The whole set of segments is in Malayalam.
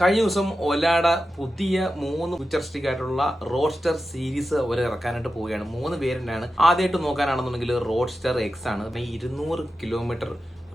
കഴിഞ്ഞ ദിവസം ഒലാട പുതിയ മൂന്ന് ഫ്യൂച്ചറിസ്റ്റിക് ആയിട്ടുള്ള റോഡ്സ്റ്റർ സീരീസ് അവർ ഇറക്കാനായിട്ട് പോവുകയാണ്. മൂന്ന് പേരിനാണ് ആദ്യമായിട്ട് നോക്കാനാണെന്നുണ്ടെങ്കിൽ റോഡ്സ്റ്റർ എക്സ് ആണ്. ഈ ഇരുന്നൂറ് കിലോമീറ്റർ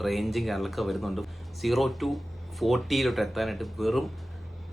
റേഞ്ചും കാര്യങ്ങളൊക്കെ വരുന്നുണ്ട്. സീറോ ടു ഫോർട്ടിയിലോട്ട് എത്താനായിട്ട് വെറും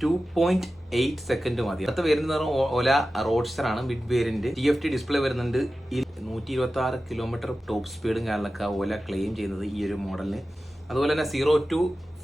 ടു പോയിന്റ് എയ്റ്റ് സെക്കൻഡ് മതി. അടുത്ത വരുന്ന ഒല റോഡ്സ്റ്റർ ആണ്. Mid variant T F T display വരുന്നുണ്ട്. നൂറ്റി ഇരുപത്തി ആറ് കിലോമീറ്റർ ടോപ്പ് സ്പീഡും കാര്യങ്ങളൊക്കെ ഒല ക്ലെയിം ചെയ്യുന്നത് ഈ ഒരു മോഡലിന് അതുപോലെ തന്നെ സീറോ ടു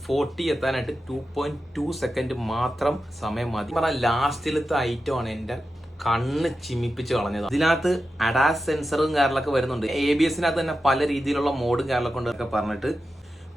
ഫോർട്ടി എത്താനായിട്ട് ടു പോയിന്റ് ടു സെക്കൻഡ് മാത്രം സമയം മതി. പറഞ്ഞ ലാസ്റ്റിലത്തെ ഐറ്റം ആണ് എന്റെ കണ്ണ് ചിമ്മിപ്പിച്ച് കളഞ്ഞത്. ഇതിനകത്ത് അഡാസ് സെൻസറും കാര്യങ്ങളൊക്കെ വരുന്നുണ്ട്. എ ബി എസിനകത്ത് തന്നെ പല രീതിയിലുള്ള മോഡും കാര്യങ്ങളൊക്കെ ഉണ്ട് പറഞ്ഞിട്ട്.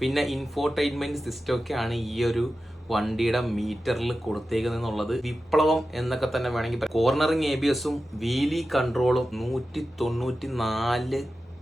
പിന്നെ ഇൻഫോർടൈൻമെന്റ് സിസ്റ്റം ഒക്കെയാണ് ഈ ഒരു വണ്ടിയുടെ മീറ്ററിൽ കൊടുത്തേക്കുന്നുള്ളത് വിപ്ലവം എന്നൊക്കെ തന്നെ വേണമെങ്കിൽ കോർണറിങ് എ ബി എസും വീലി കൺട്രോളും നൂറ്റി തൊണ്ണൂറ്റി നാല്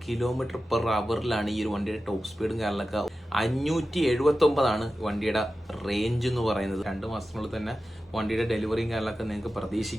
കിലോമീറ്റർ പെർ അവറിലാണ് ഈ ഒരു വണ്ടിയുടെ ടോപ്പ് സ്പീഡും കാര്യങ്ങളൊക്കെ. അഞ്ഞൂറ്റി എഴുപത്തി ഒമ്പതാണ് വണ്ടിയുടെ റേഞ്ച് എന്ന് പറയുന്നത്. രണ്ട് മാസത്തിനുള്ളിൽ തന്നെ വണ്ടിയുടെ ഡെലിവറിയും കാര്യങ്ങളൊക്കെ നിങ്ങൾക്ക് പ്രതീക്ഷിക്കാം.